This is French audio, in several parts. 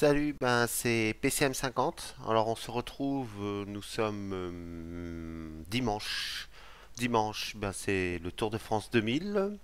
Salut, ben c'est PCM50. Alors on se retrouve, euh, nous sommes euh, dimanche. Dimanche, ben c'est le Tour de France 2000.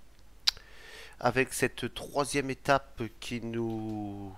Avec cette troisième étape qui nous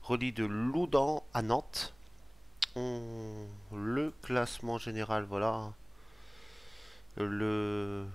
relie de Loudan à Nantes. Le classement général, voilà. Le,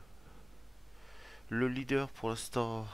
le leader pour l'instant,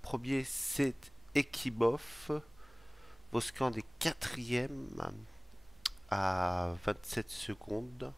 premier c'est Ekibof. Boscan est quatrième à 27 secondes.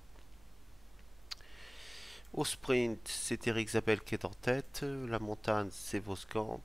Au sprint, c'est Eric Zabel qui est en tête. La montagne, c'est Voskamp.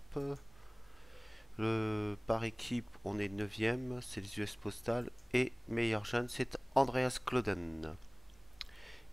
Le par équipe, on est 9 c'est les US Postal. Et meilleur jeune, c'est Andreas Kloden.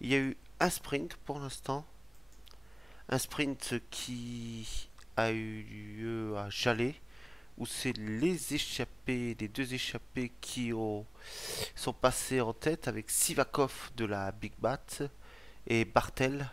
Il y a eu un sprint pour l'instant. Un sprint qui a eu lieu à Jalais où c'est les échappés, les deux échappés qui ont, sont passés en tête avec Sivakov de la Big Bat et Bartel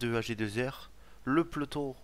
de AG2R. Le peloton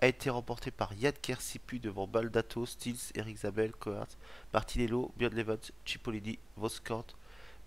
a été remporté par Yad Kersipu devant Baldato, Stills, Eric Zabel, Coates, Martinello, Björn Levens, Cipollini, Voskant,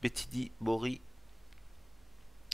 Bettini, Mori,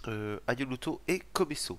euh, et Comesso.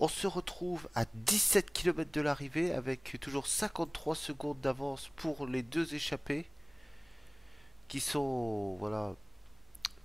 On se retrouve à 17 km de l'arrivée avec toujours 53 secondes d'avance pour les deux échappés qui sont voilà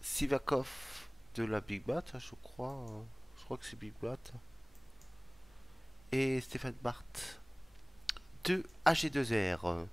Sivakov de la Big Bat, hein, je crois, euh, je crois que c'est Big Bat et Stéphane Barth de AG2R. euh,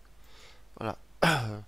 Voilà.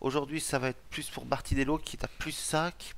Aujourd'hui, ça va être plus pour Martinello qui est à plus 5.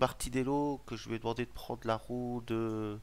Martinello que je vais demander de prendre la roue de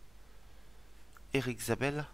Eric Zabel.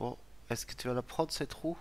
Bon, est-ce que tu vas la prendre cette roue?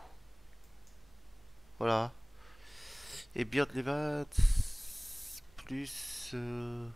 Voilà. Et Björn Levens plus euh,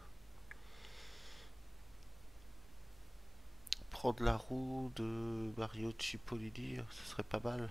prendre la roue de Mario Cipollini, ce serait pas mal.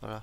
Voilà.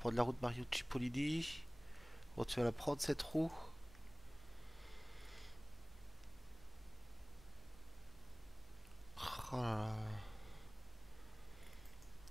Prendre la roue de Mario Cipollini. Bon, tu vas la prendre cette roue? Là.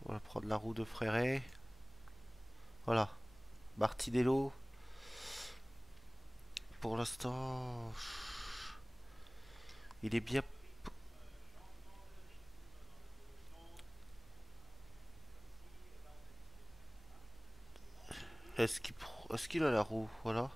On va prendre la roue de Fréret. Voilà. Martinello. Pour l'instant, il est bien. Est-ce qu'il qu'il a la roue? Voilà.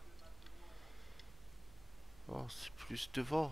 Oh, c'est plus devant.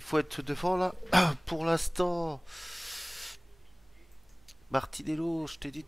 Il faut être devant là. Pour l'instant. Martinello, je t'ai dit.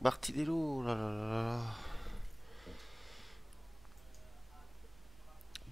Martinello, là là là là.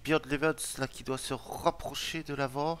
Björn Levens là qui doit se rapprocher de l'avant.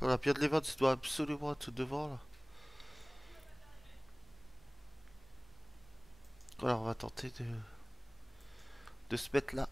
Voilà, Björn Levens doit absolument être devant là. Voilà, on va tenter de, de se mettre là.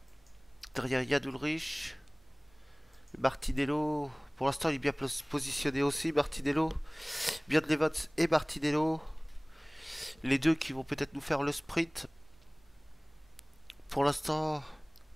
Derrière Yad Ulrich. Martinello. Pour l'instant, il est bien pos- positionné aussi, Martinello. Björn Levens et Martinello. Les deux qui vont peut-être nous faire le sprint. Pour l'instant,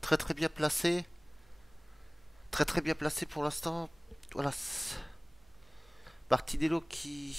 très très bien placé. Très très bien placé pour l'instant. Voilà. Martinello qui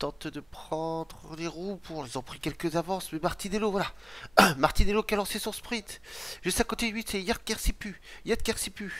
tente de prendre les roues pour ils ont pris quelques avances mais Martinello voilà. Martinello qui a lancé son sprint. Juste à côté de lui c'est Yad Kersipu. Yad Kersipu.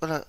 Voilà.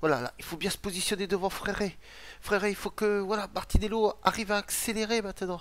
Voilà là, il faut bien se positionner devant Fréré Fréré il faut que voilà Martinello arrive à accélérer maintenant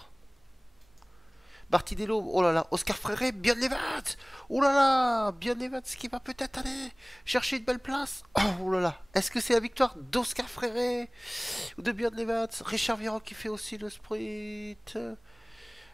Martinello oh là là Oscar Fréré bien Levens oh là là bien Levens qui va peut-être aller chercher une belle place. Oh là là est-ce que c'est la victoire d'Oscar Fréré ou de Björn Levens Richard Viron qui fait aussi le sprint.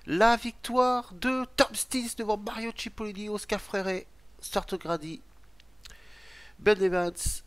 La victoire de Tom Stills devant Mario Cipollini Oscar Fréré Start Grady Ben Evans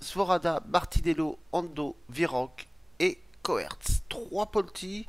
Svorada Martinello Ando Virank et Cohertz 3 Polti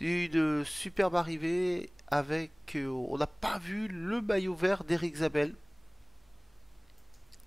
une superbe arrivée avec euh, on n'a pas vu le maillot vert d'Eric Zabel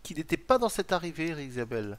qui n'était pas dans cette arrivée Eric Zabel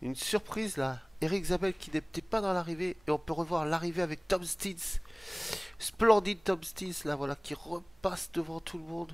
Une surprise là. Eric Zabel qui n'était pas dans l'arrivée. Et on peut revoir l'arrivée avec Tom Steeds. Splendide Tom Steeds là, voilà, qui repasse devant tout le monde.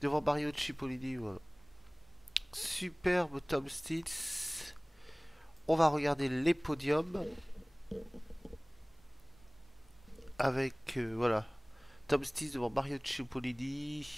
Devant Mario Cipollini, voilà. Superbe Tom Steeds. On va regarder les podiums. Avec, euh, voilà, Tom Steeds devant Mario Cipollini.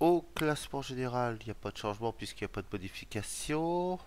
Au classement général, il n'y a pas de changement puisqu'il n'y a pas de modification.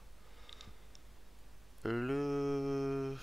Le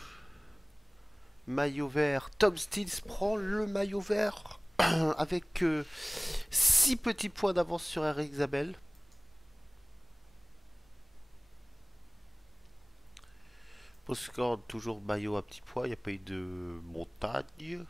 maillot vert, Tom Steels prend le maillot vert avec 6 euh, petits points d'avance sur Eric Isabelle. Postcard, toujours maillot à petits points, il n'y a pas eu de montagne.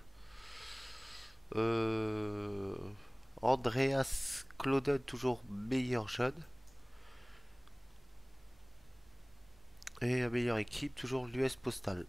Euh, Andreas Clauden, toujours meilleur jeune. Et la meilleure équipe, toujours l'US Postal.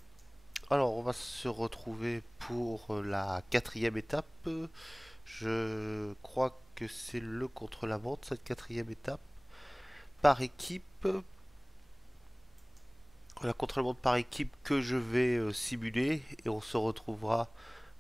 Alors, on va se retrouver pour la quatrième étape. Je crois que c'est le contre-la-montre, cette quatrième étape. Par équipe. La contre-la-montre par équipe que je vais euh, simuler. Et on se retrouvera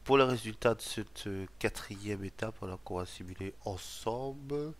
pour le résultat de cette euh, quatrième étape, voilà, qu'on va simuler ensemble.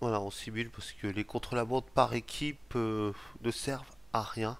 Voilà, on simule parce que les contre-la-montre par équipe euh, ne servent à rien.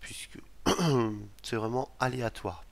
Puisque c'est vraiment aléatoire.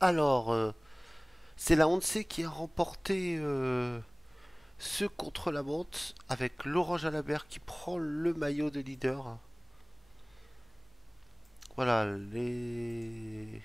Alors, c'est la Honda qui a remporté ce contre-la-montre avec Laurent Jalabert qui prend le maillot de leader. Voilà, les...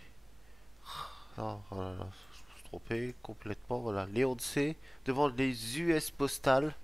Ah, oh là là, je me suis trompé complètement. Voilà, Léon C devant les US Postal,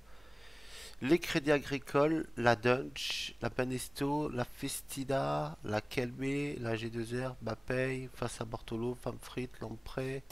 les Crédits Agricoles, la Dunch, la Panesto, la Festida, la Kelme, la G2R, Bapay, face à Bartolo, Famfrit, Lampré,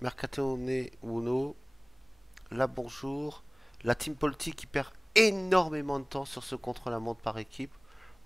Mercatone Uno, la Bonjour, la Team Polti qui perd énormément de temps sur ce contre-la-montre par équipe.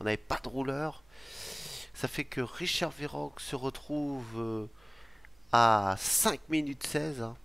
On n'avait pas de rouleur. Ça fait que Richard Virenque se retrouve euh, à 5 minutes 16. Hein.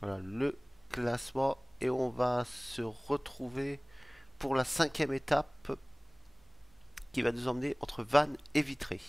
Voilà le classement. Et on va se retrouver pour la cinquième étape qui va nous emmener entre Vannes et Vitré.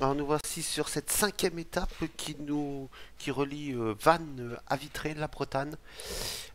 Alors nous voici sur cette cinquième étape qui nous qui relie euh, Vannes à Vitré, la Bretagne.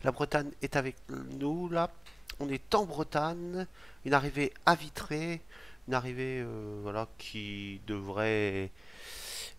La Bretagne est avec nous là. On est en Bretagne, une arrivée à Vitré, une arrivée euh, voilà, qui devrait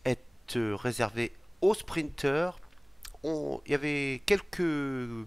être réservée aux sprinteurs. Il y avait quelques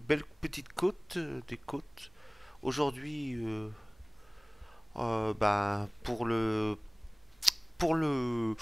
belles petites côtes, euh, des côtes. Aujourd'hui, euh, ben, pour le pour le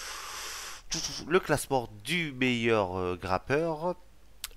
classement du meilleur grappeur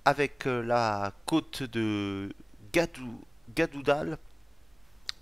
avec la côte de Gadou, Gadoudal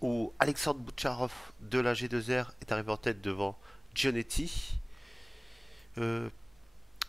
où Alexandre Boucharov de la G2R est arrivé en tête devant Gianetti. Euh,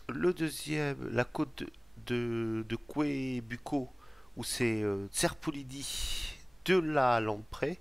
le deuxième, la côte de, de Bucco, où c'est euh, Serpolidi de la Lampré.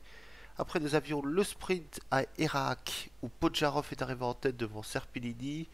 Après, nous avions le sprint à Irak, où Podjarov est arrivé en tête devant Serpilidi,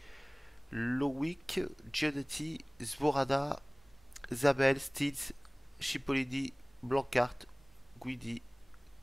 Lowick, Gianetti, Zvorada, Zabel, Stiz, Chipolidi, Blancart, Guidi,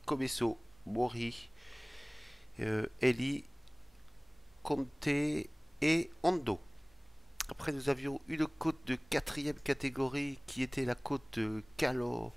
Comesso, Mori, euh, Eli, Conte et Ando. Après, nous avions une côte de quatrième catégorie qui était la côte de Calor,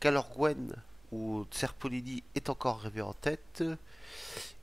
Calorguen, où Serpolidi est encore arrivé en tête.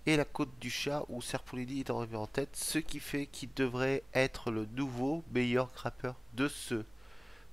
Et la côte du chat, où Serpolidi est arrivé en tête. Ce qui fait qu'il devrait être le nouveau meilleur grappeur de ce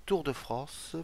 Tour de France.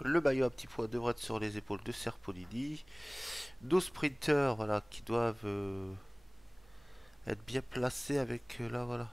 Le maillot à petit poids devrait être sur les épaules de Serpolidi. Deux sprinters voilà, qui doivent euh, être bien placés avec euh, là voilà.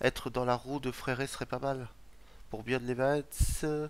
Être dans la roue de Fréré serait pas mal. Pour Björn Levens.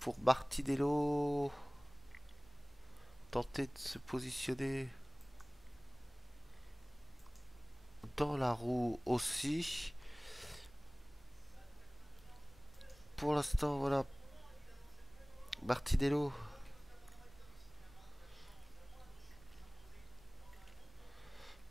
Pour Martinello. Tenter de se positionner dans la roue aussi. Pour l'instant, voilà,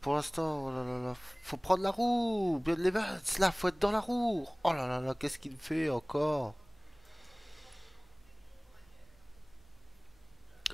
pour l'instant, oh là là faut prendre la roue. Bien les là, faut être dans la roue. Oh là là là, qu'est-ce qu'il fait encore?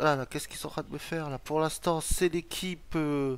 Ah qu'est-ce qu'ils sont en train de me faire là? Pour l'instant, c'est l'équipe. Euh,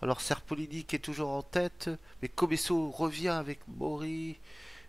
alors, Serpolini qui est toujours en tête, mais Comesso revient avec Mori,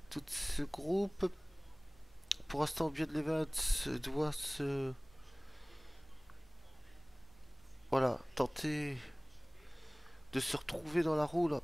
tout ce groupe. Pour l'instant, Björn Levans doit se. Voilà, tenter de se retrouver dans la roue là.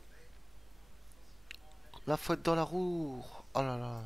La faut dans la roue. Oh là là.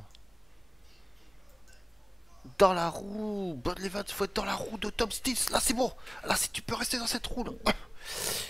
Dans la roue. Bonne Levans, faut être dans la roue de Tom Stills. Là, c'est bon. Là, si tu peux rester dans cette roue là.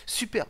Super.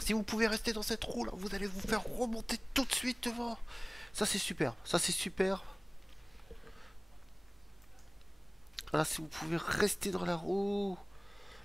Si vous pouvez rester dans cette roue là, vous allez vous faire remonter tout de suite devant. Ça, c'est super. Ça, c'est super. Voilà, si vous pouvez rester dans la roue.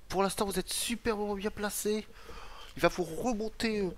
Pour l'instant, vous êtes superbement bien placé. Il va vous remonter euh,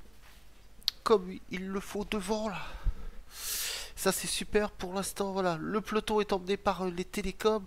comme il le faut devant là. Ça c'est super pour l'instant. Voilà, le peloton est emmené par euh, les télécoms.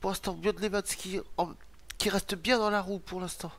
Pour l'instant, Björn Levans qui, reste bien dans la roue pour l'instant.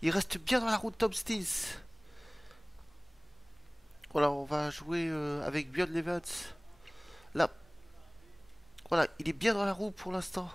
Il reste bien dans la roue de Tom Stills. Voilà, on va jouer euh, avec Björn Levans. Là. Voilà, il est bien dans la roue pour l'instant.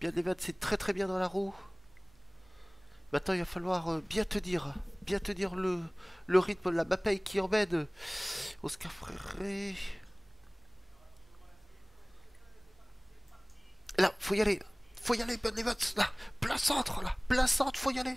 Bien Levans c'est très très bien dans la roue. Maintenant, il va falloir euh, bien te dire, bien te dire le, le rythme de la bataille qui emmène Oscar Fréré. Là, faut y aller. Faut y aller, Ben Levans. Là, plein centre, là. Plein centre, faut y aller.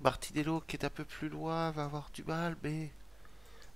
Martinello qui est un peu plus loin va avoir du mal, mais...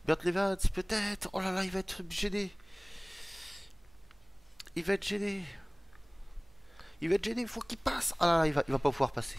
Bert Levans, peut-être. Oh là là, il va être gêné. Il va être gêné. Il va être gêné, il faut qu'il passe. Ah là là, il va, il va pas pouvoir passer.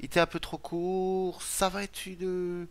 Il était un peu trop court. Ça va être une...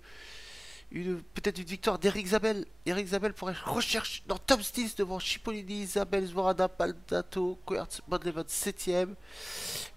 une Peut-être une victoire d'Eric Zabel. Eric Zabel pourrait rechercher dans top 10 devant Cipollini, Isabel, Zvorada, Paldato, Quertz, Bodlevan 7ème.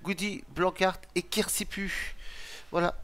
Goody, Blancart et Kirsipu. Voilà.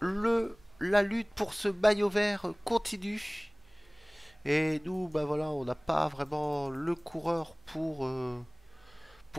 Le, la lutte pour ce maillot vert continue. Et nous, bah voilà, on n'a pas vraiment le coureur pour, euh,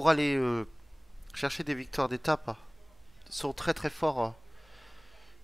aller euh, chercher des victoires d'étape. Sont très très forts. Hein.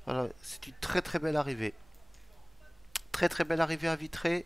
Voilà, c'est une très très belle arrivée. Très très belle arrivée à Vitré.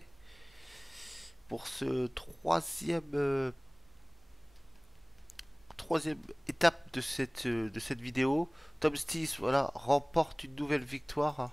Pour ce troisième... Euh, troisième étape de cette, euh, de cette vidéo. Tom Stis, voilà, remporte une nouvelle victoire.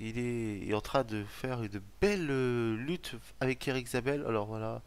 Il est, en train de faire une belle euh, lutte avec Eric Zabel. Alors voilà,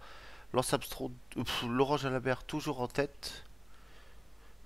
Lance Armstrong, Laurent Jalabert toujours en tête.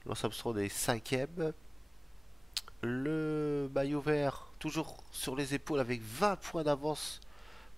Lance Armstrong est cinquième. Le maillot vert toujours sur les épaules avec 20 points d'avance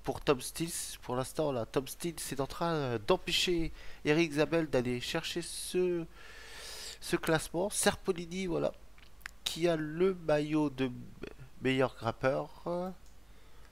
pour Tom Stills. Pour l'instant, là, Tom Stills est en train d'empêcher Eric Zabel d'aller chercher ce, classement. Serpolini, voilà, qui a le maillot de meilleur grappeur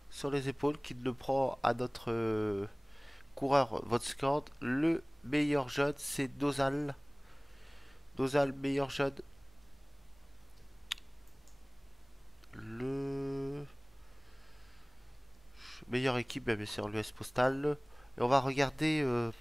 sur les épaules, qui le prend à notre euh, coureur Votscord. Le meilleur jeune, c'est Dozal. Dozal, meilleur jeune. Le meilleure équipe, bien sûr, l'US Postal. Et on va regarder euh,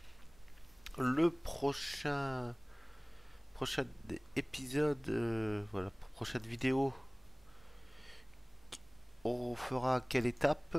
le prochain prochain épisode, voilà, prochaine vidéo on fera quelle étape?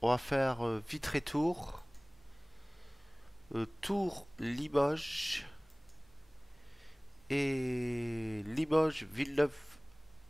On va faire euh, Vitré Tour, euh, Tour Limoges Limoges Villeneuve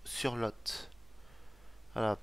sur Lot. Voilà,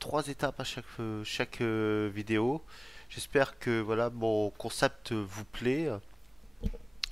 trois étapes à chaque euh, chaque vidéo. J'espère que voilà mon concept vous plaît.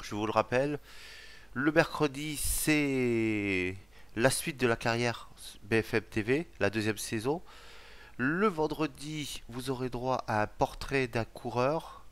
Je vous le rappelle. Le mercredi, c'est la suite de la carrière BFM TV, la deuxième saison. Le vendredi, vous aurez droit à un portrait d'un coureur.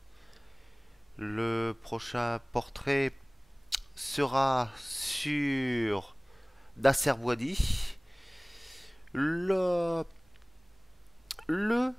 Le prochain portrait sera sur Nasser. Le, le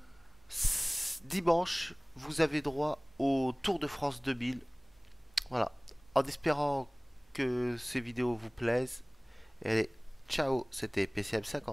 dimanche, vous avez droit au Tour de France 2000. Voilà. En espérant que ces vidéos vous plaisent. Allez, ciao, c'était PCM50.